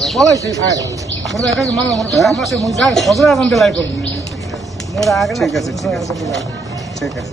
আছে হ্যাঁ বলাইছে ভাই। মোর একা মামা মোর কাম আছে মুই যাই সজরে আগুন দিলাই করব। মোর আগে ঠিক আছে ঠিক আছে। ঠিক আছে।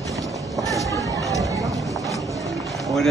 ওই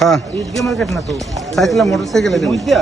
হ্যাঁ। ঈদগে মার্কেট না তো? মোটরসাইকেলে দেবো। মুই দিয়া?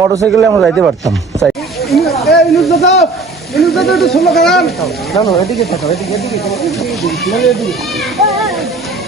মোটরসাইকেলে আমরা যাইতে পারতাম। ভিডিও ম্যান তো আর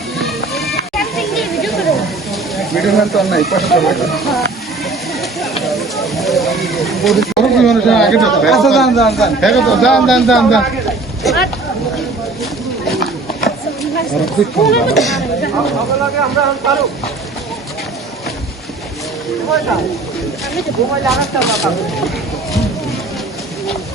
আচ্ছা যান যান যান। যান যান যান যান।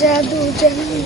জাদু জাদু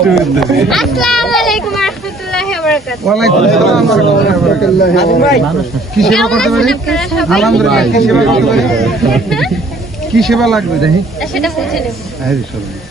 আসসালামু আলাইকুম কি সেবা করতে পারি আলহামদুলিল্লাহ। কি সেবা করতে পারি কি সেবা লাগবে? দেখি। সেটা বুঝে নেব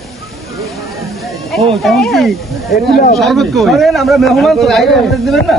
শরবত কই আমরা মেহমান তো দিবেন না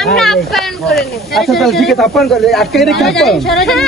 আমরা আপ্যায়ন করে নেব আচ্ছা তাহলে ঠিক আছে আপ্যায়ন করে আজকে এটা কি আপ্যায়ন?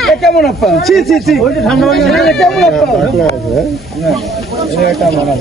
এ কেমন আপ্যায়ন? ছি ছি ছি। ঠান্ডা পানি এ কেমন আপ্যায়ন?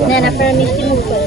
দেন আপনারা মিষ্টি মুখ করে।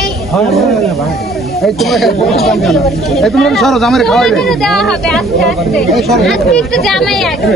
এই এই তোমরা এই তোমরা সরো জামারে খাওয়াইবে দেওয়া হবে আস্তে আস্তে। আজকে একটু জামাই আগে।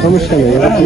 সমস্যা নেই আচ্ছা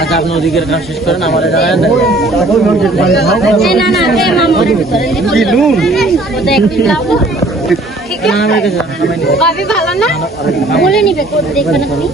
আচ্ছা আপনি ওদিকের কাজ শেষ করেন আমার জানান এই না না এই মামুর কি নুন ওটা একটু লাও ঠিক আছে ভাবি ভালো না বলে নিবে দেখবে না তুমি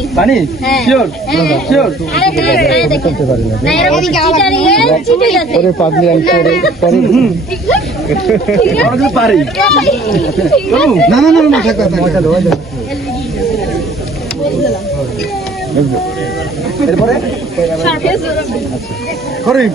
হ্যাঁ হ্যাঁ হ্যাঁ হ্যাঁ পারি না না না এরপরে? করিম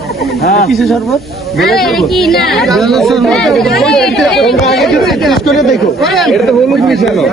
শরবত? দেখো। এটা তো হলুদ মিশানো।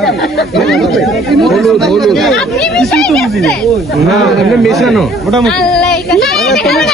না এমনি মেশানো। মোটামুটি।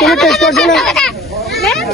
তুমি টেস্ট করছ না।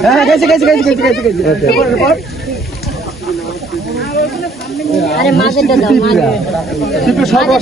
হ্যাঁ গেছে গেছে গেছে গেছে গেছে গেছে। আরে মাঝেটা দাও মাঝে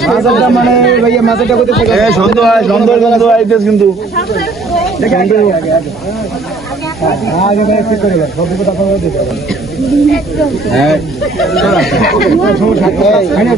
মাজারটা মানে ভাইয়া মাজারটা করতে থাকে এ সন্দেহ হয় সন্দেহ সন্দেহ আইতেছ কিন্তু। আগে ভাই ঠিক করে সব কথা কথা দিতে হ্যাঁ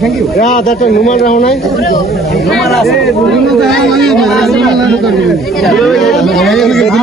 থ্যাংক ইউ রা দাটা নুমান রাও নাই। নুমান আছে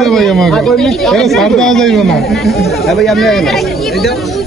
ভাই আমাকে। এ যাইব না। হ্যাঁ ভাই আমি ভাই না ভাই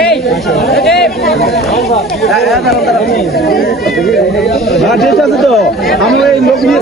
এই হ্যাঁ ঠিক আছে তো আমি এই লোক নিয়ে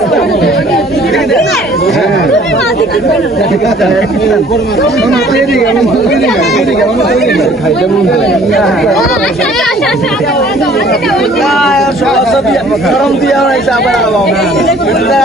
আমার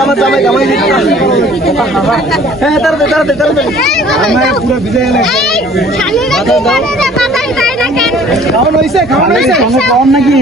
আমার হ্যাঁ তাড়াতাড়ি তাড়াতাড়ি তাড়াতাড়ি পুরো ভিজে গেলে খাওয়ান হয়েছে খাওয়ান হয়েছে খাওয়ান নাকি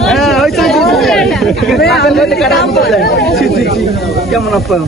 হ্যাঁ? কেমন আপনার আছেন?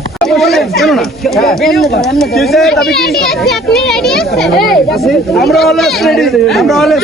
আমরা অলওয়েজ রেডি আমরা রেডি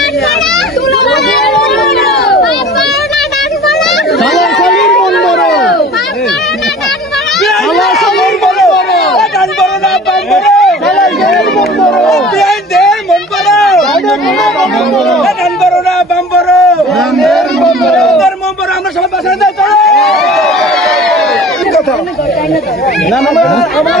না না আমার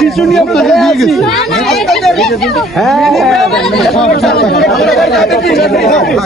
শিশু নিয়ে আমরা ধরে আছি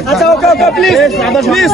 আচ্ছা ওকে ওকে প্লিজ প্লিজ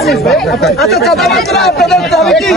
আচ্ছা চাঁদা বাচ্চারা আপনাদের দাবি কি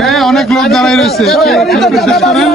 হ্যাঁ অনেক লোক দাঁড়াই রয়েছে।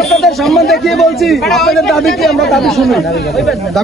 আপনাদের সম্মান দেখিয়ে বলছি আপনাদের দাবি কি আমরা দাবি শুনি।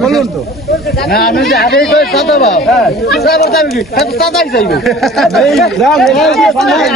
বলুন তো। আমি যে আগে কই কত বাবা সাবর দাবি কি? তাতাই চাইবে।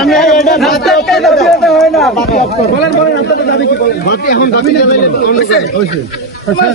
আমি এটা দাবি হয় না বলেন বলেন আপনাদের দাবি কি বলেন এখন দাবি জানাইলে হইছে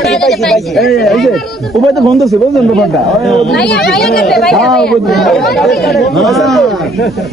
উপায় তো বন্ধ বুঝলেন ব্যাপারটা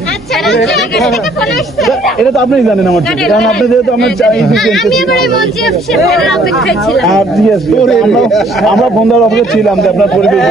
আচ্ছা এটা তো আপনি জানেন আমার কারণ আপনি যেহেতু আমার চাই আমি এবারে বলছি সে ফোনের অপেক্ষায় ছিলাম আর ঠিক আমরা- আমরা ফোন দেওয়ার অপেক্ষা ছিলাম যে আপনার পরিবেশ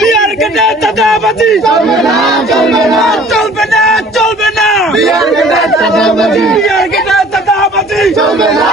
বিয়ার কেটে দাদাবাজি চলবে না চলবে না চলবে না চলবে না বিয়ার কেটে বিয়ার কেটে দাদাবাজি চলবে না।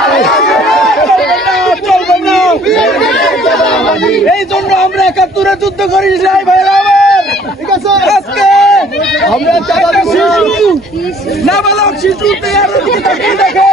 চলবে না। এই জন্য আমরা একাত্তরে যুদ্ধ করি ইসরায়েল ভাইরা ঠিক আছে। আজকে আমরা চাইলে শিশু নাবালক শিশু পেয়ার দেখে দেখে।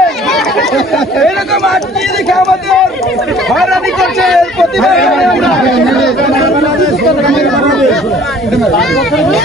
এরকম আটকে দেখে আমাদের হয়রানি করছে প্রতিবাদ আমরা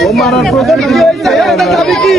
ও মারার প্রধান কি হয়েছে আমাদের দাবি কি?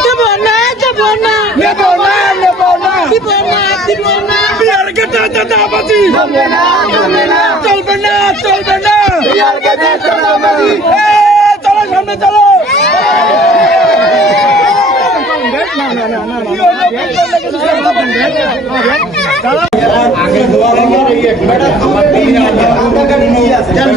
দেব না দেব না নেব না নেব না দিব না দিব না বিয়ার কেটে দাদাবাজি চলবে না চলবে না চলবে না চলবে না বিয়ার কেটে দাদাবাজি চলো সামনে চলো